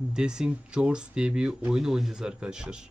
Desing Jaws diye bir oyun oynayacağız arkadaşlar.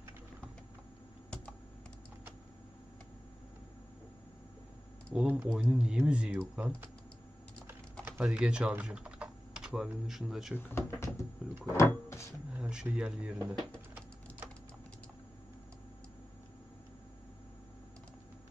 Oğlum oyunun niye müziği yok lan? Hadi geç abicim. Klavyenin ışığını da açık. Böyle koyalım. Her şey yerli yerinde.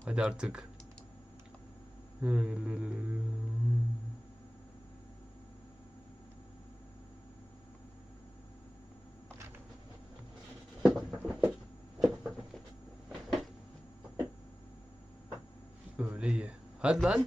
Hadi artık. Öyle iyi. Hadi lan.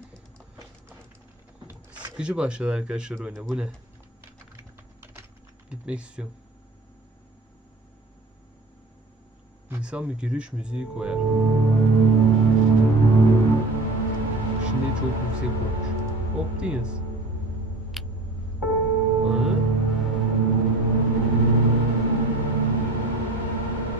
Sıkıcı başladı arkadaşlar oyuna. Bu ne? Gitmek istiyorum. İnsan bir giriş müziği koyar. Şimdi çok yüksek koymuş. Optimus.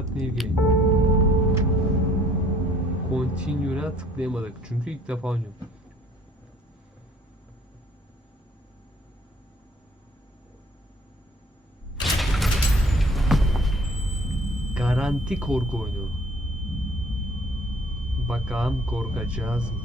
Start new game. Continue'na tıklayamadık çünkü ilk defa oynuyorum. Garanti korku oyunu. Bakalım korkacağız mı?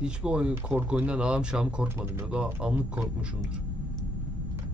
Hiçbir oyun, korku oyundan ağam şam korkmadım ya da anlık korkmuşumdur.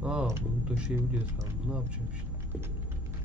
Aa bunu taşıyabiliyoruz ben ne yapacağım şimdi?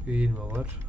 Eğilme var.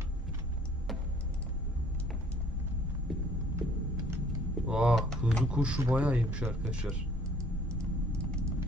Vaa hızlı koşu bayağı iyiymiş arkadaşlar.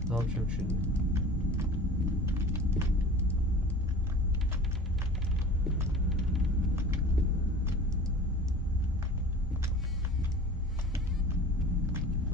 Ne yapacağım şimdi?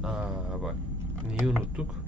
Aa bak. Neyi unuttuk?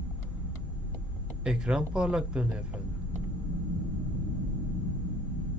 Ekran parlaklığı ne efendim?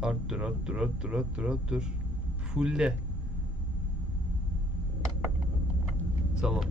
Arttır, arttır, arttır, arttır, arttır. Fulle. Tamam.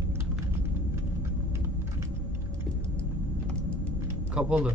Kapalı.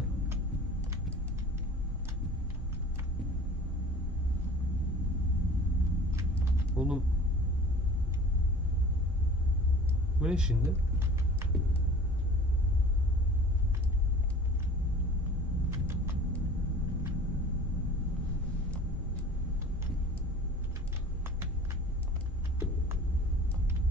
Oğlum. Bu ne şimdi?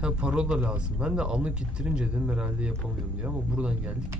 Ha parola lazım. Ben de anlık gittirince dedim herhalde yapamıyorum diye ama buradan geldik.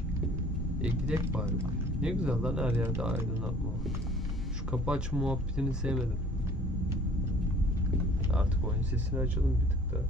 E gidek bari. Ne güzel lan her yerde aydınlatma. Şu kapı açma muhabbetini sevmedim. Artık oyun sesini açalım bir tık daha.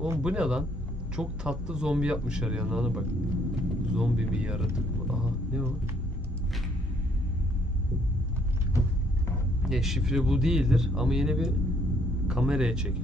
Oğlum bu ne lan? Çok tatlı zombi yapmışlar yanına bak. Zombi mi yaratık mı? Aha ne o? Ya şifre bu değildir ama yine bir kameraya çekil.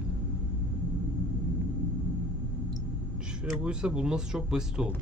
Şifre buysa bulması çok basit oldu.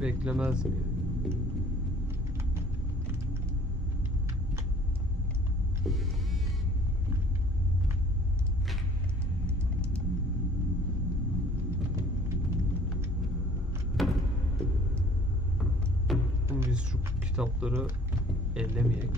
Beklemez mi? Şimdi Biz şu kitapları ellemeyek.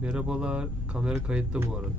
Merhabalar. Kamera kayıtta bu arada.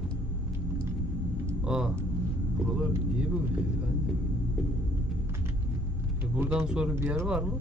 Aa. Buralar niye böyle efendim? E buradan sonra bir yer var mı?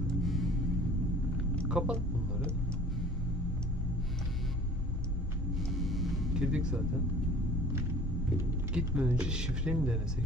Kapat bunları. Girdik zaten. Gitmeden önce şifre mi denesek?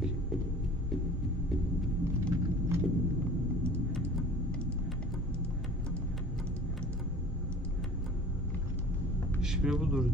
Şifre budur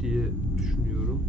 diye düşünüyorum.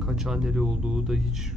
Kaç haneli olduğu da hiç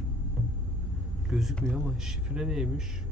gözükmüyor ama şifre neymiş?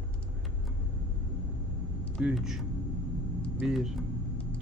3 1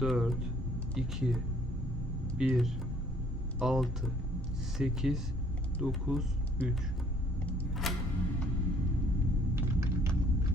4 2 1 6 8 9 3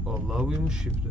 Vallahi buymuş şifre.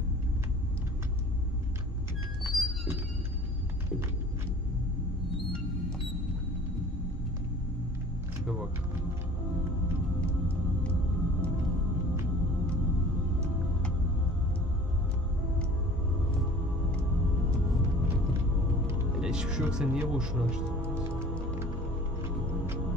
Şey yoksa niye boşuna açtın?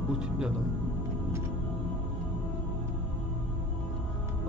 Bu tip ne lan?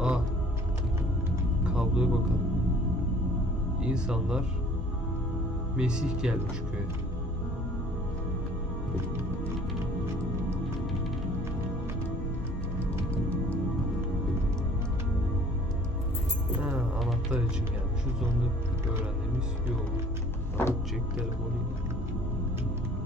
Aa. Kabloya bakalım. İnsanlar Mesih gelmiş köye. Ha, anahtar için gelmişiz. Onu öğrendiğimiz Cep telefonu.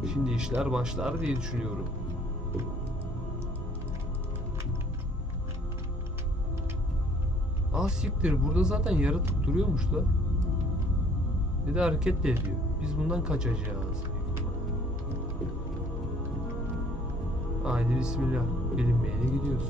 Şimdi işler başlar diye düşünüyorum. Ah siktir burada zaten yaratık duruyormuş da. Bir de hareket de ediyor. Biz bundan kaçacağız. Haydi bismillah. Bilinmeyene gidiyoruz.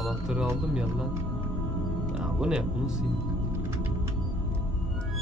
Anahtarı aldım yandan. Ya bu ne? Bunu sil.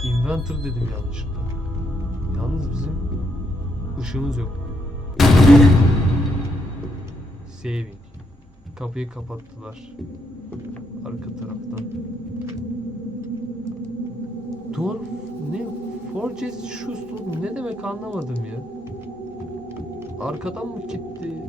Inventor dedim yanlışlıkla. Yalnız bizim ışığımız yok. Saving. Kapıyı kapattılar. Arka taraftan. Dwarf ne? Forges shoes ne demek anlamadım ya. Arkadan mı gitti?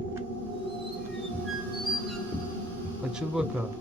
Açıl bakalım.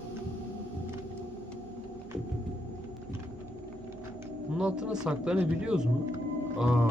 Bunun altına saklanabiliyoruz mu? Aa,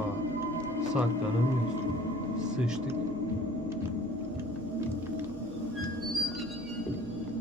saklanamıyoruz. Sıçtık.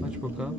Aç bakalım.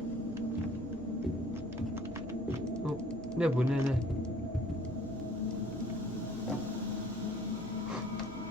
Ne bu ne ne?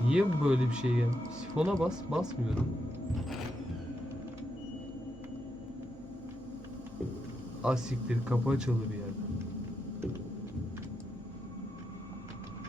Niye böyle bir şey geldi? Sifona bas, basmıyorum. Asiktir kapı açıldı bir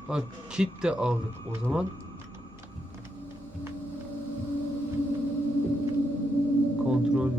Bak kit de aldık o zaman. Kontrol.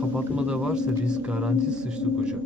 Kapatma da varsa biz garanti sıçtık hocam.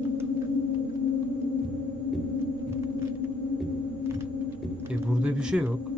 E burada bir şey yok.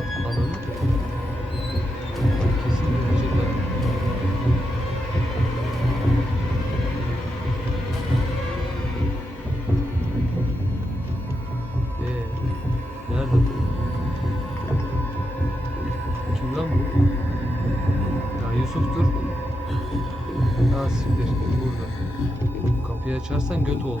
Kapıyı açarsan göt geç.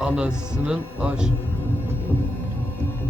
Anasının aş.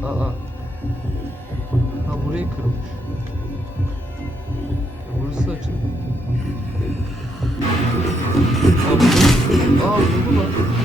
Aa. Ha burayı kırmış. Burası açık. Aa, bu- Aa vurdu lan.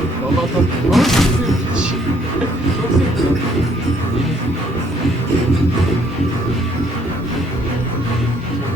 Atarım. Valla tatlı. Aa sıkıyor. Çok sıkıyor.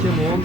Pokemon.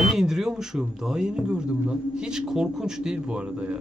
Onu indiriyormuşum. Daha yeni gördüm lan. Hiç korkunç değil bu arada ya.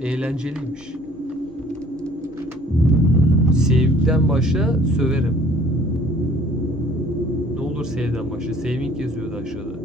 Eğlenceliymiş. Save'den başla söverim. Ne olur save'den başla. Saving yazıyordu aşağıda.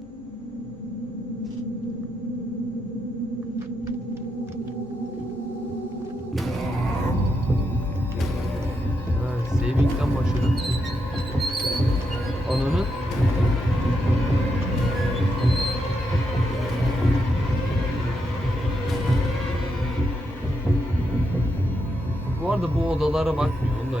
odalara bakmıyor. Onunla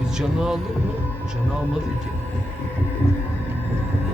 Biz canı aldık mı? Canı almadık ki.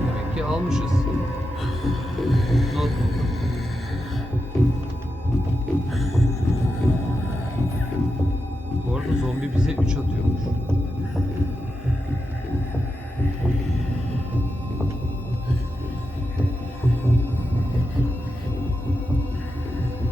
Demek ki almışız. Not Bu arada zombi bize 3 atıyormuş.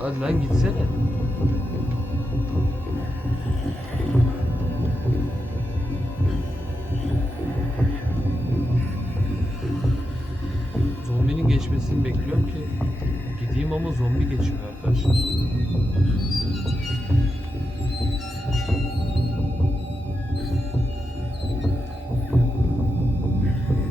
Hadi lan gitsene.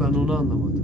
Ben onu anlamadım.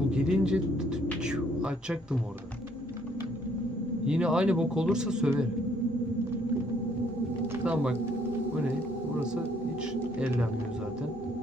O gelince açacaktım orada. Yine aynı bok olursa söverim. Tamam bak bu ne? Burası hiç ellenmiyor zaten.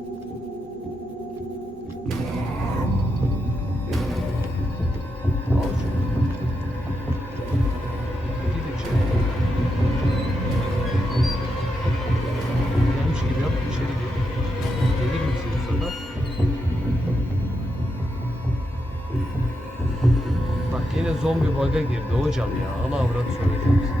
Girdi hocam ya. Ana avrat söyleyeceğim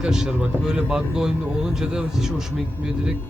Arkadaşlar bak böyle bug'lı oyunda olunca da hiç hoşuma gitmiyor direkt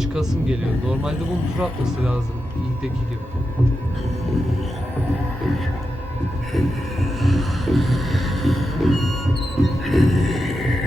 çıkasım geliyor. Normalde bunun tur atması lazım ilkteki gibi.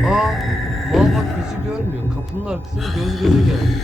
Aa, mal bak bizi görmüyor. Kapının arkasına göz göze geldi.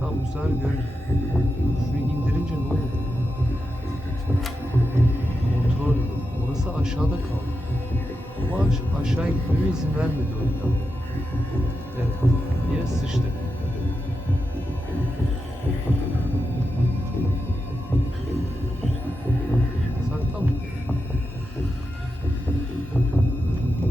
Tamam bu sefer görmüyor. Aşağıda kaldı. Ama aş- aşağı gitmeme izin vermedi oyunda. Evet. Yine sıçtık.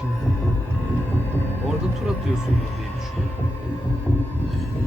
Şimdi. Orada tur atıyorsunuz diye düşünüyorum.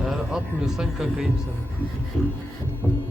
Eğer atmıyorsan kakayım sana.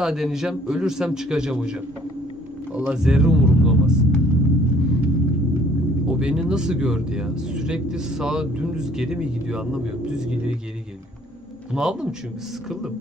Daha deneyeceğim. Ölürsem çıkacağım hocam. Vallahi zerre umurumda olmaz. O beni nasıl gördü ya? Sürekli sağa dümdüz geri mi gidiyor anlamıyorum. Düz gidiyor geri geliyor. Bunu aldım çünkü sıkıldım.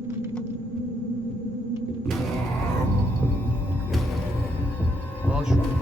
Al şunu.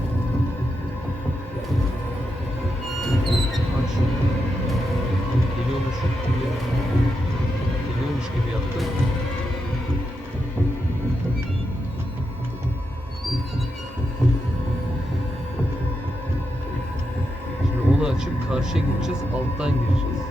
Karşıya gideceğiz. Alttan gireceğiz.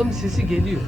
Adam sesi geliyor.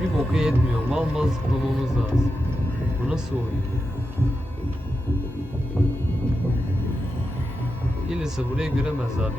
Bir boka yetmiyor. Mal mal zıplamamız lazım. Bu nasıl oyun? ya? Gelirse buraya göremez abi.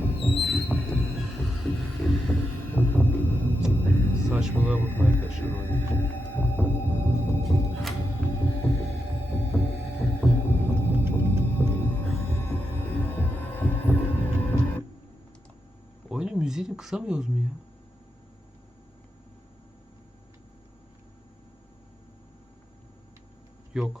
Yok.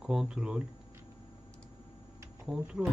Kontrol. Kontrol.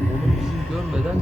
Onu bizim görmeden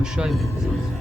aşağı inmemiz lazım.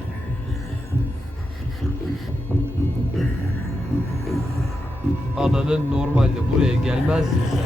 Ananın normalde buraya gelmezdin sen.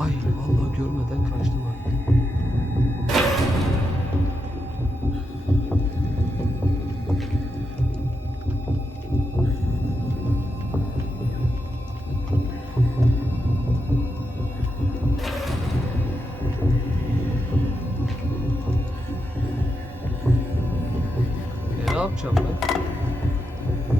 Ay vallahi görmeden kaçtım artık.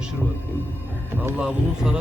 Şaşırmadım. Allah bunun sana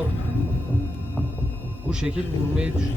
bu şekil vurmayı düşün.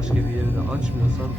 Başka bir yeri de açmıyorsan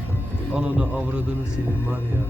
ananı avradını senin var ya.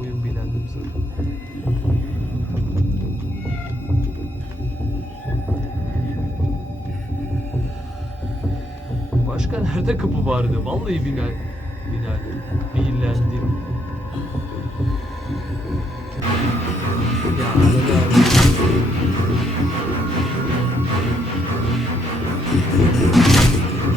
Oyun bilendim zaten. Başka nerede kapı vardı? Vallahi bina bina bilendim. Ya ananı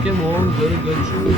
Pokemon geri göçüyor.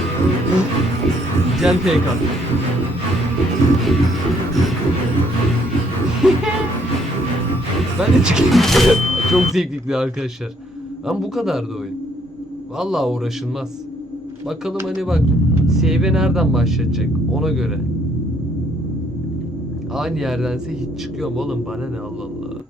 Cem Peykan. ben de çıkayım. Çok zevkli arkadaşlar. Ama bu kadardı oyun. Vallahi uğraşılmaz. Bakalım hani bak save'e nereden başlayacak ona göre. Aynı yerdense hiç çıkıyorum oğlum bana ne Allah Allah.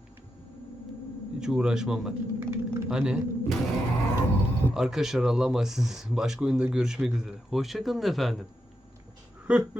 Hiç uğraşmam ben. Hani? Arkadaşlar Allah'a emanet. Başka oyunda görüşmek üzere. Hoşçakalın efendim.